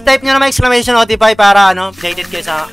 Guys, type nyo naman exclamation notify para ano, updated kayo sa...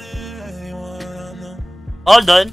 Hold on.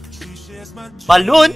Balloon?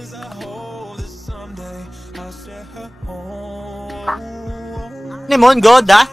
Nimon, God, ah?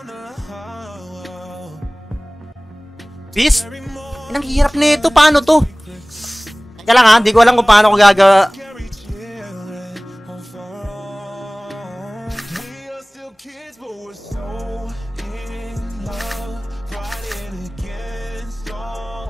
Peace? Inang hirap nito. Paano to? Teka lang ha, hindi ko alam kung paano ko gagawa.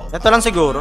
Ito lang siguro.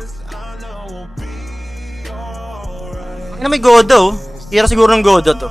Ano may godo? Hira siguro ng godo to.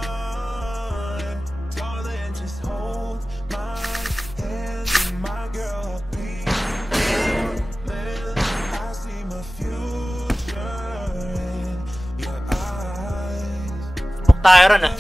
Spook tayo ron ah.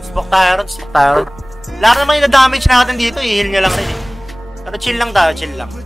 Spook tayo ron, ron. Lahat naman yung na-damage natin dito, i-heal nyo lang rin eh. Pero chill lang tayo, chill lang.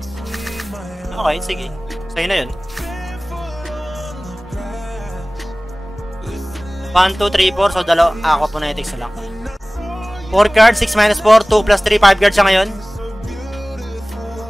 Okay, sige. Sa'yo na yun. 1, 2, 3, 4. So, dalawa. Ako phonetics na lang. 4 cards, 6 minus 4, 2 plus 3, 5 cards siya ngayon.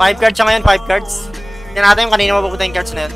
5 cards siya ngayon, 5 cards. Tingnan natin yung kanina mapupunta yung cards na yun.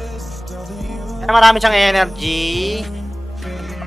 Pero marami siyang energy.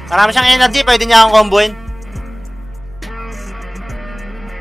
Marami siyang energy, pwede niya akong comboin.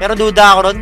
Pero duda ako ron.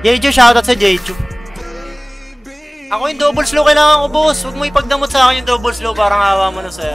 Jeju, shoutout sa Jeju. Ako yung double slow kailangan ko, boss. Huwag mo ipagdamot sa akin yung double slow, parang awa mo na sir.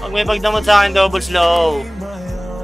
Huwag mo ipagdamot sa akin double slow.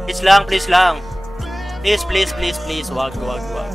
Please lang, please lang. Please, please, please, please. Wag, wag, wag.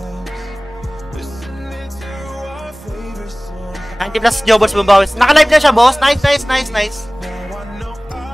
90 plus doubles bumbawas. Naka-live na siya, boss. Nice, nice, nice, nice.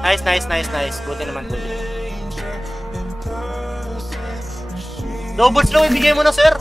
Nice, nice, nice, nice. Buti naman, buti. Double slow, ibigay mo na, sir.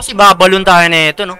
Kasi ibabalon tayo na ito, no?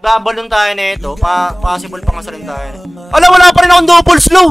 Ibabalon tayo na ito. Pa possible pa nga rin tayo. Ala, wala pa rin akong double slow.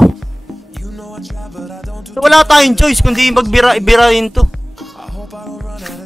So, wala tayong choice kundi magbira ibirahin to.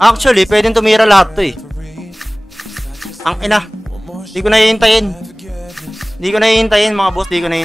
Actually, pwedeng tumira lahat to eh. Ang ina. Hindi ko na hihintayin. Hindi ko na hihintayin mga boss, hindi ko na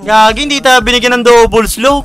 Gagi, hindi tayo binigyan ng double slow.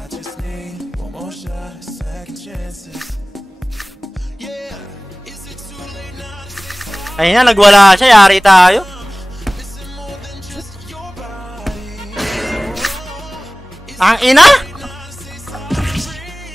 Ayun na, nagwala siya. Yari tayo. Ang ina!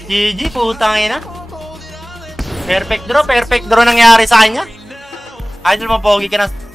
GG, putang ina. Perfect draw, perfect draw nangyari sa kanya. Idol mo, pogi ka na.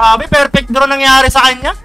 Grabe, perfect draw nangyari sa kanya.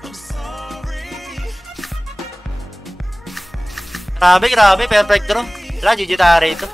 Grabe, grabe, perfect draw. Wala, GG tayo ito.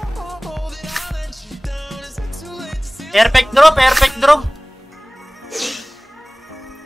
Perfect draw, perfect draw.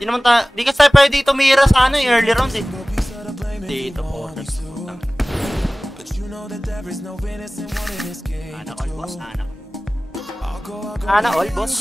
Di naman ta, di kasi tayo pwede tumira sa ano, yung early rounds eh. Dito, corners. Ana all, boss, ana. Ana all, boss.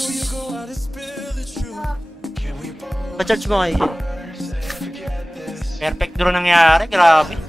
Pa-charge mo kayo. Perfect draw nangyari, grabe.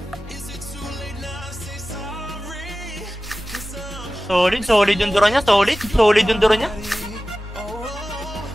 Solid, solid yung draw niya, solid, solid yung draw niya.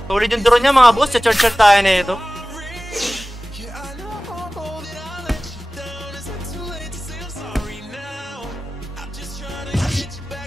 Solid yung draw niya mga boss, cha-charge tayo na ito.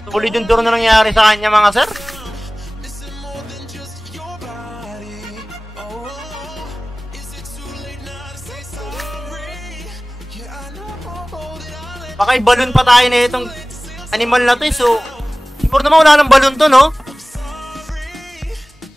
Solid yung draw na nangyari sa kanya mga sir. Baka balloon pa tayo na itong animal na to eh. So, siguro naman wala ng balloon to, no?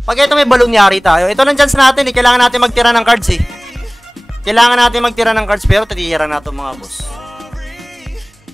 Pag ito may balloon yari tayo. Ito lang chance natin eh. Kailangan natin magtira ng cards eh. Kailangan natin magtira ng cards pero tatihira na ito mga boss.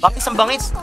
Bakit ang bangis?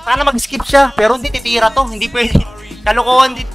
Sana mag-skip siya pero hindi titira to. Hindi pwede. Kalokohan dito.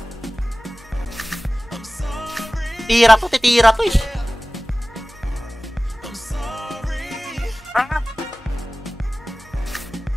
Tira to, titira to eh.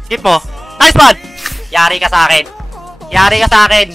Skip mo. Nice one! Yari ka sa akin. Yari ka sa akin.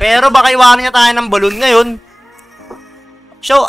Pero baka iwanan niya tayo ng balloon ngayon. So,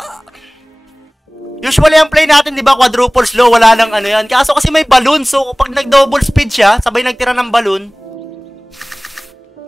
Usually ang play natin, di ba, quadruple slow, wala nang ano yan. Kaso kasi may balloon, so pag nag-double speed siya, sabay nagtira ng balloon.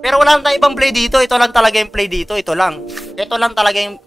Pero wala nang ibang play dito, ito lang talaga yung play dito, ito lang. Ito lang talaga yung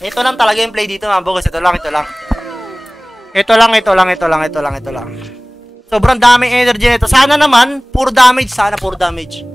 ito lang talaga yung play dito, mga boss. Ito lang, ito lang. Ito lang, ito lang, ito lang, ito lang, ito lang. Sobrang daming energy nito. Sana naman, pure damage. Sana pure damage.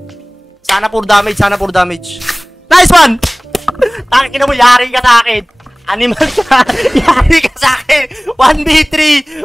Sana pure damage, sana pure damage. Nice one! Tangin mo, yari ka sa akin. Animal ka. yari ka sa akin. 1v3.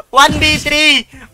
1v3.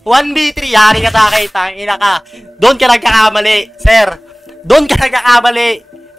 1v3. Yari ka sa akin. Tangina ka. Doon ka nagkakamali, sir. Doon ka nagkakamali.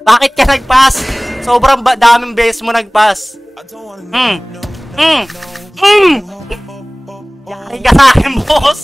Bakit ka nag-pass? Sobrang daming beses mo nag-pass. Hmm. Hmm. Hmm. Yari ka sa akin, boss.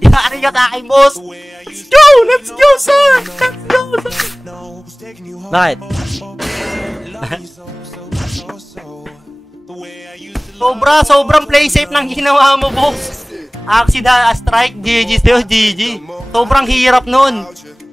Yari ka sa akin, boss. Let's go! Let's go, sir! Let's go, sir! Bakit? Sobra, sobrang play safe ng ginawa mo, boss. Accident, strike, GG sa'yo, GG. Sobrang hirap nun.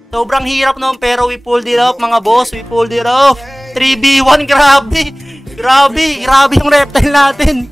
Sobrang hirap nun, pero we pulled it off, mga boss. We pulled it off. 3v1, grabe. Grabe, grabe yung reptile natin.